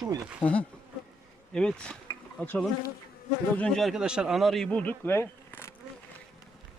Şu muydu? Hı hı. Evet. Açalım. Biraz önce arkadaşlar ana arıyı bulduk ve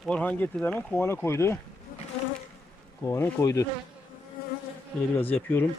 Orhan getirdi hemen kovana koydu. Kovana koydu. Böyle biraz yapıyorum.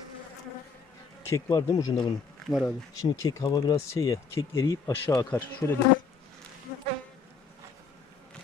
Kek var değil mi ucunda bunun? Var abi. Şimdi kek hava biraz şey ya. Kek eriyip aşağı akar. Şöyle dur.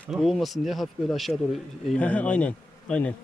Tamam. Boğulmasın diye hafif böyle aşağı doğru eğim. aynen. Aynen.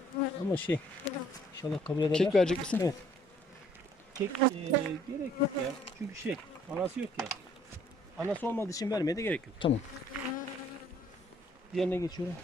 Ama şey inşallah kabul ederler. Kek verecek misin? Evet. Kek e, gerek yok ya. Çünkü şey anası yok ya. Anası olmadığı için vermeye de gerek yok. Tamam. Diğerine geçiyorum.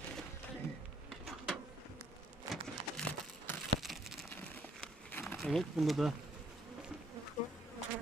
Evet bunda da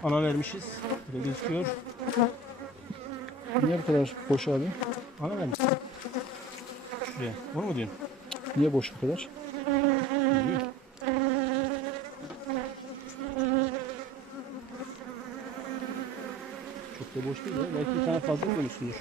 ana vermişiz. Böyle gözüküyor. Niye bu kadar boş abi? Ana vermiş. Şuraya. Onu mu diyorsun? Niye boş bu kadar? Çok da boş değil ya. Belki bir tane fazla görmüşsündür?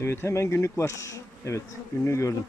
Evet hemen günlük var. Evet günlüğü gördüm.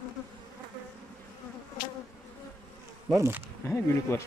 Var mı? Aha, günlük var.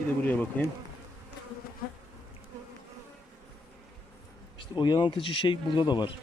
Bir de buraya bakayım. İşte o yanıltıcı şey burada da var.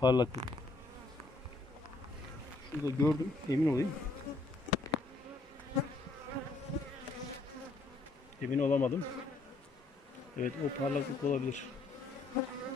Parlaklık. Şurada gördüm. Emin olayım. Emin olamadım. Evet o parlaklık olabilir.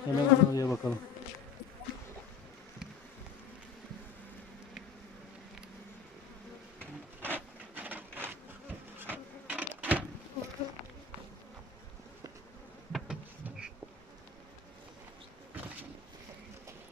Hemen oraya bakalım.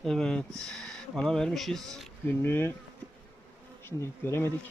Evet. Ana vermişiz. Günlüğü şimdilik göremedik.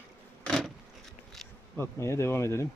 Bakmaya devam edelim.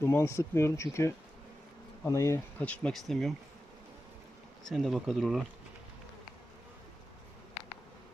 Duman sıkmıyorum çünkü anayı kaçırtmak istemiyorum. Sen de bakadır oraya.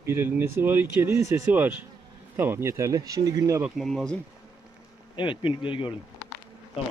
Bir elin nesi var, iki elin sesi var. Tamam yeterli. Şimdi günlüğe bakmam lazım. Evet günlükleri gördüm. Tamam.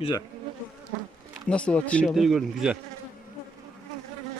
Güzel. Nasıl atış Günlükleri abi? gördüm. Güzel.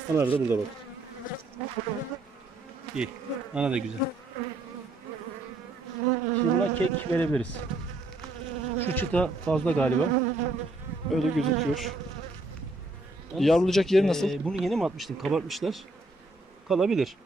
Anar da burada bak. İyi. Ana da güzel. Şimdi buna kek verebiliriz. Şu çıta fazla galiba. Öyle gözüküyor. Yavrulayacak yeri nasıl? Ee, bunu yeni mi atmıştın? Kabartmışlar. Kalabilir.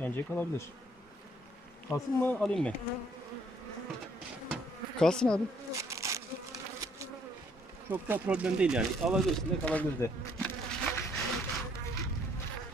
Bence kalabilir. Kalsın mı alayım mı? Kalsın abi. Çok da problem değil yani. Alabilirsin de kalabilir de.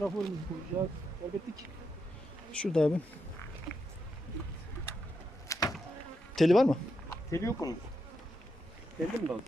Raporumuzu koyacağız. Kaybettik. Şurada abi. Teli var mı? Teli yok onun. Teli mi lazım?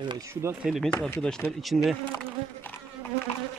Evet şu da telimiz arkadaşlar içinde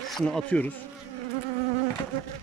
şunu atıyoruz.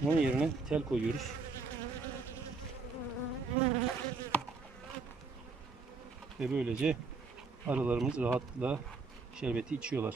Bunun yerine tel koyuyoruz. Ve böylece arılarımız rahatlıkla şerbeti içiyorlar.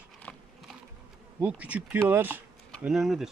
Bu küçük tüyolar önemlidir.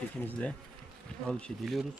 Kekimizi de az bir şey diliyoruz.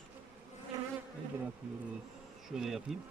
Ve bırakıyoruz. Şöyle yapayım.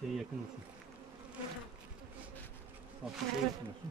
Şeye yakın olsun. Saplıkaya yakın olsun.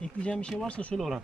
Ekleyeceğim bir şey varsa söyle Orhan.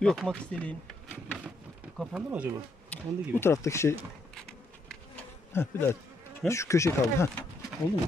Yok. Bakmak istediğin. Kapandı mı acaba? Kapandı gibi. Bu taraftaki şey. Heh, bir daha. He? Şu köşe kaldı. Heh. Oldu mu?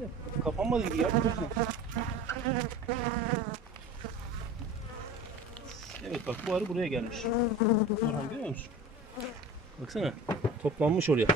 De kapanmadı gibi ya. Bak bu arı buraya gelmiş. Orhan görüyor musun? Baksana toplanmış oraya.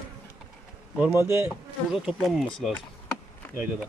Normalde burada toplanmaması lazım. Yaylada.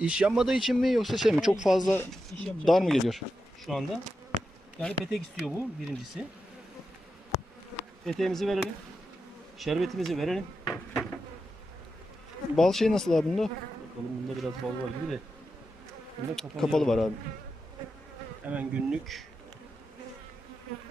İş yanmadığı için mi yoksa şey mi? Çok fazla İş yapacak dar mı geliyor? şu anda. Yani petek istiyor bu birincisi. Peteğimizi verelim. Şerbetimizi verelim. Bal şey nasıl abi bunda? Bakalım bunda biraz bal var gibi de. Bunda kapalı, Kapalı var abi. Hemen günlük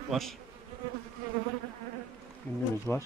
var. Günlüğümüz var.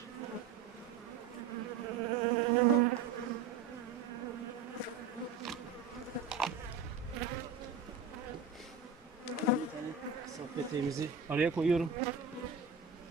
Peteğimizi araya koyuyorum.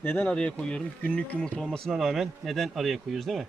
Neden araya koyuyorum? Günlük yumurta olmasına rağmen neden araya koyuyoruz değil mi?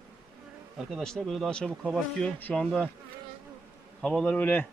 Arkadaşlar böyle daha çabuk kabartıyor. Şu anda havalar öyle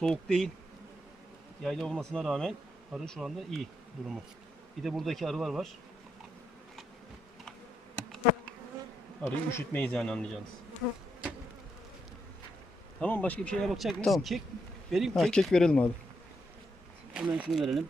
soğuk değil. Yayla olmasına rağmen Arı şu anda iyi durumu. Bir de buradaki arılar var. Arıyı üşütmeyiz yani anlayacağınız. Tamam başka bir şeye bakacak mıyız? Tamam. Kek vereyim Ha, kek. kek verelim abi. Hemen şunu verelim.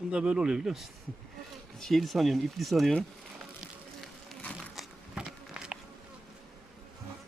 Bunda böyle oluyor biliyor musun? Şeyli sanıyorum, ipli sanıyorum.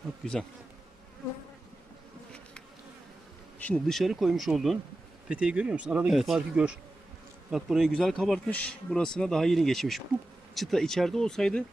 Bak güzel. Şimdi dışarı koymuş olduğun peteği görüyor musun? Aradaki Evet. farkı gör. Bak burayı güzel kabartmış. Burasına daha yeni geçmiş. Bu çıta içeride olsaydı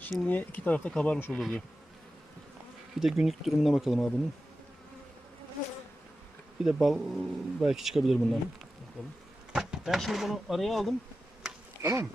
şimdi iki tarafta kabarmış olurdu. Bir de günlük durumuna bakalım abi bunun. Bir de bal belki çıkabilir bundan. Bakalım. Ben şimdi bunu araya aldım. Tamam mı?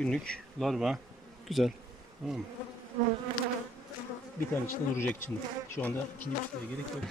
Günlük larva. Güzel. Tamam? Bir tane içinde duracak içinde. Şu anda ikinci bir gerek yok.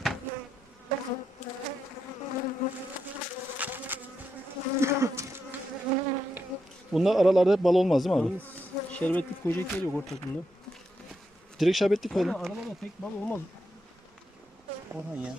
Bunda aralarda bal olmaz değil mi abi? Yalnız şerbetlik koyacak yer yok ortasında. Direkt şerbetli koyalım. Ama arabada pek bal olmaz. Orhan ya.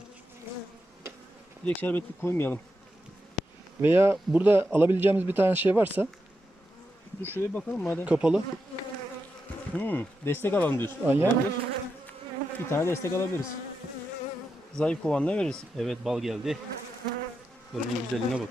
Direkt şerbetlik koymayalım. Veya burada alabileceğimiz bir tane şey varsa Dur şuraya bir bakalım madem. kapalı. Hmm, destek alalım diyorsun. Aynen. Olabilir. Bir tane destek alabiliriz. Zayıf kovanla veririz. Evet bal geldi. Böyle güzelliğine bak.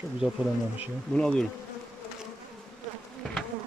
Çok güzel polen varmış ya. Bunu alıyorum.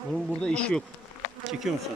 Bunun burada işi yok. Çekiyor musun?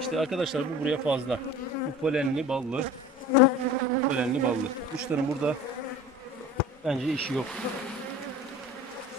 İşte arkadaşlar bu buraya fazla. Bu polenli ballı. Polenli ballı. Kuşların burada bence işi yok.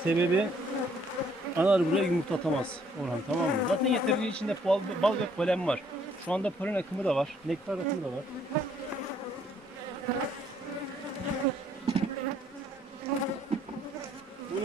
Sebebi ana arı buraya yumurta atamaz Orhan tamam mı? Zaten yeterince içinde bal, bal ve polen var. Şu anda polen akımı da var. Nektar akımı da var. Bunu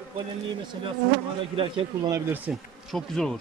bu polenliği mesela sonbahara girerken kullanabilirsin. Çok güzel olur.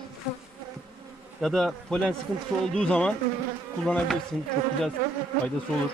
Ya da polen sıkıntısı olduğu zaman kullanabilirsin. Çok güzel faydası olur.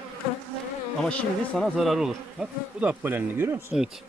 Ama şimdi sana zararı olur. Bak bu da polenli görüyor musun? Evet.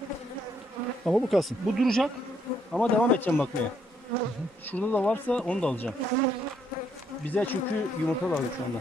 Ama bu kalsın. Bu duracak ama devam edeceğim bakmaya. Şurada da varsa onu da alacağım. Bize çünkü yumurta lazım şu anda.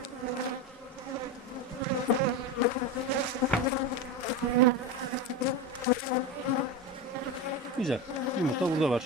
Güzel. Yumurta burada var.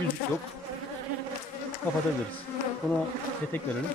Yüzük yok. Kapatabiliriz. Buna petek verelim.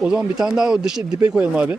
O zaman bir tane daha o dışı dibe koyalım abi.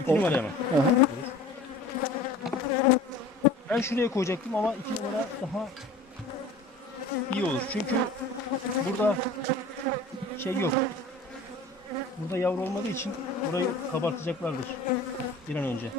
İki numara mı? Ben şuraya koyacaktım ama iki numara daha iyi olur. Çünkü burada şey yok. Burada yavru olmadığı için burayı kabartacaklardır bir an önce.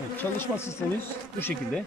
Evet, çalışma sistemimiz bu şekilde.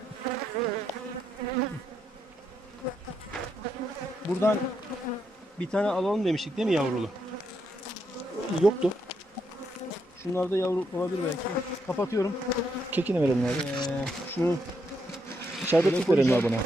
Buradan bir tane alalım demiştik değil mi yavrulu? Yoktu. Şunlarda yavru olabilir belki. Kapatıyorum. Kekini verelim abi. Ee, şunu Şerbetlik verelim abi buna.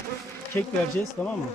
kek vereceğiz tamam mı?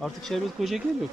Artık şerbet koyacak yer yok.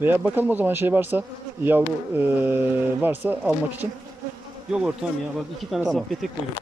Veya bakalım o zaman şey varsa yavru eee, varsa almak için. Yok ortam ya bak iki tane Tamam. saf petek koyduk.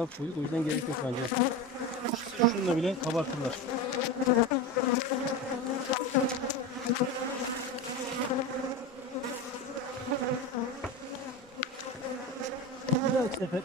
Saf koyduk o yüzden gerek yok bence. Şu- Şununla bile kabartırlar. Bir dahaki sefer,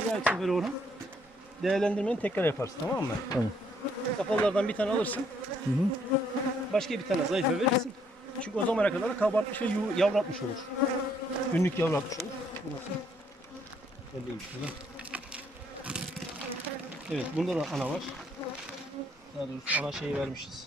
bir dahaki sefer onu değerlendirmeni tekrar yaparsın tamam mı? Tamam. Kafalardan bir tane alırsın. Hı hı. Başka bir tane zayıfa verirsin. Çünkü o zamana kadar da kabartmış ve yavratmış olur. Günlük yavratmış olur. Bu nasıl? Belliymiş bu da. Evet bunda da ana var. Daha doğrusu ana şeyi vermişiz.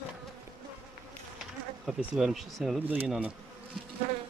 Kafesi vermişiz. Herhalde bu da yeni ana.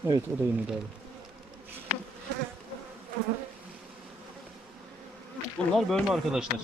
Evet o da yeniydi abi. Bunlar bölme arkadaşlar.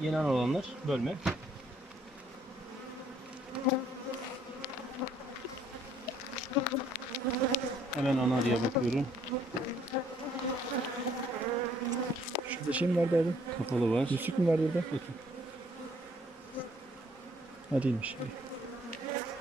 Yeni ana olanlar bölme. Hemen ana arıya bakıyorum. Şurada şey mi vardı abi? Kapalı var. Yüzük mü vardı orada? Bakın. Ha değilmiş.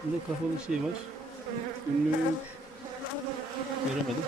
Burada kapalı şey var. Günlük göremedim.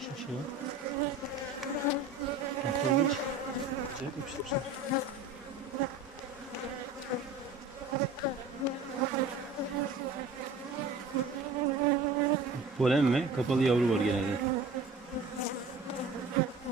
Şu şey var. Kapalı hiç. Acayip yapıştırmışlar. Polen ve kapalı yavru var genelde.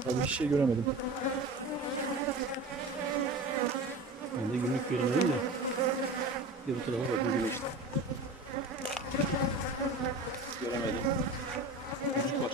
Abi hiç şey göremedim. Ben de günlük göremedim de. Bir bu tarafa bakın güneşte. Göremedim. Yüzük var.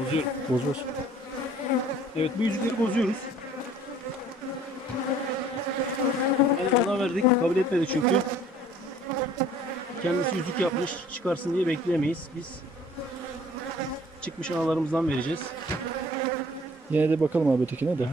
Bozuyorum. Boz boz. Evet bu yüzükleri bozuyoruz. Yani ona verdik. Kabul etmedi çünkü. Kendisi yüzük yapmış. Çıkarsın diye bekleyemeyiz. Biz çıkmış analarımızdan vereceğiz. Yine de bakalım abi ötekine de.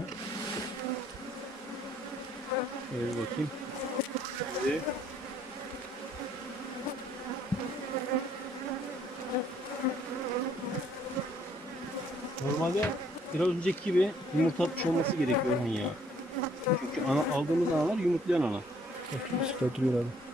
Şöyle bir bakayım. Şimdi. Normalde biraz önceki gibi yumurta atmış olması gerekiyor onun ya. Çünkü ana, aldığımız analar yumurtlayan ana. Bak süper duruyor abi.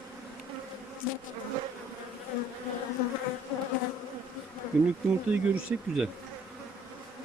Günlük yumurtayı görürsek güzel.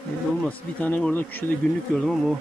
Belli olmaz. Bir tane orada köşede günlük gördüm ama o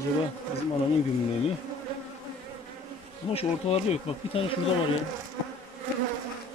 acaba bizim ananın günlüğü mü? Ama şu ortalarda yok. Bak bir tane şurada var ya.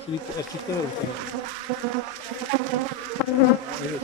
Şimdi erkekte var bir tane. Evet.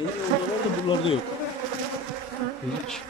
Benim orada var da buralarda yok. İlginç.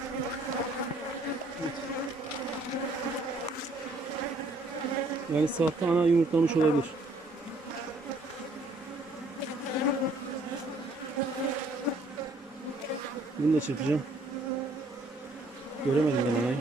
Yani saatte ana yumurtlamış olabilir. Bunu da çırpacağım. Göremedim ben anayı.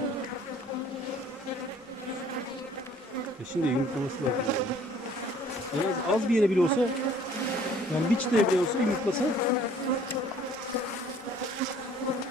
E şimdi yumurtlaması lazım. En az, az bir yere bile olsa yani bir çıtaya bile olsa yumurtlasa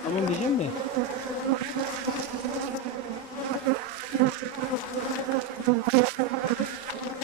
Tamam diyeceğim de.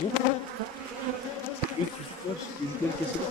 Yok. İlk yüzük var. Yüzükleri kesilip.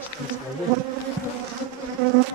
İşte kaldı. Ama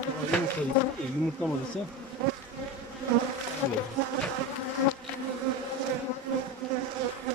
Yumurtladı, e, yumurtlamadıysa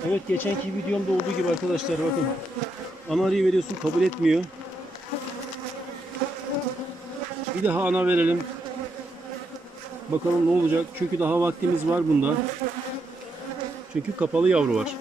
Evet. Geçenki videomda olduğu gibi arkadaşlar bakın. Ana arıyı veriyorsun kabul etmiyor. Bir daha ana verelim. Bakalım ne olacak. Çünkü daha vaktimiz var bunda. Çünkü kapalı yavru var.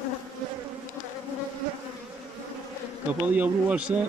Kapalı yavru varsa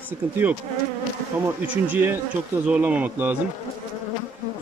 sıkıntı yok. Ama üçüncüye çok da zorlamamak lazım.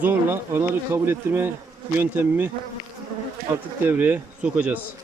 Zorla anarı kabul ettirme yöntemimi artık devreye sokacağız.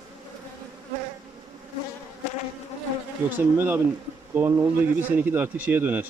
Yoksa Mehmet abinin kovanın olduğu gibi seninki de artık şeye döner.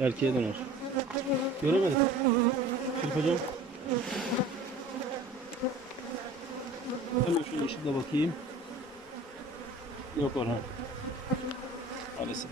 Erkeğe döner. Göremedim. Çırpacağım. Hemen şöyle ışıkla bakayım. Yok Orhan. Maalesef.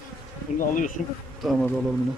Bunu da alıyorsun. Tamam abi alalım bunu.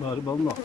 Bari balını al.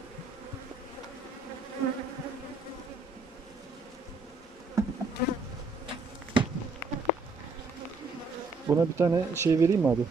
Buna bir tane şey vereyim mi abi?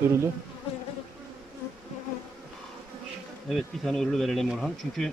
Örülü. Evet bir tane örülü verelim Orhan. Çünkü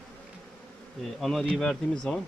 e, ana arıyı verdiğimiz zaman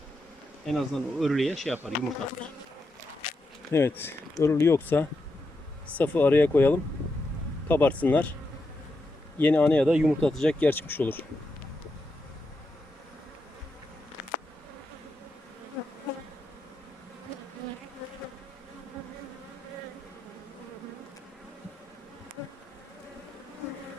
en azından o örülüye şey yapar yumurta atar. Evet örülü yoksa safı araya koyalım. Kabartsınlar. Yeni anaya da yumurta atacak yer çıkmış olur.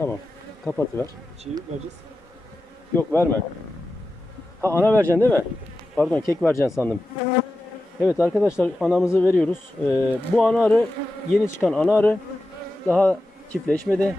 Tamam. Kapatıver. Şeyi vereceğiz. Yok verme. Ha ana vereceksin değil mi? Pardon kek vereceksin sandım. Evet arkadaşlar anamızı veriyoruz. Ee, bu ana arı yeni çıkan ana arı. daha çiftleşmedi.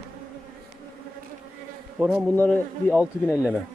Orhan bunları bir 6 gün elleme.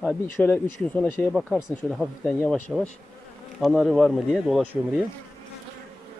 Ha bir şöyle 3 gün sonra şeye bakarsın şöyle hafiften yavaş yavaş anarı var mı diye dolaşıyor mu diye.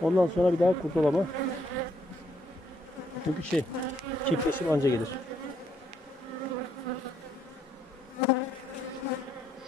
Ondan sonra bir daha kurtulama. Çünkü şey çiftleşim anca gelir.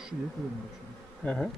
Şuraya koyalım bak şuraya. Hı hı.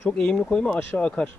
Çok eğimli koyma aşağı akar.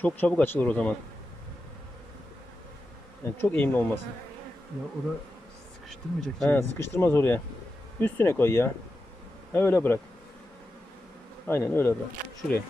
Çok çabuk açılır o zaman. Yani çok eğimli olmasın. Ya o da sıkıştırmayacak. Şeyi. sıkıştırmaz oraya. Üstüne koy ya. Ha, öyle bırak. Aynen öyle bırak. Şuraya.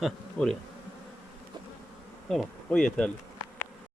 Heh, oraya. Tamam. O yeterli.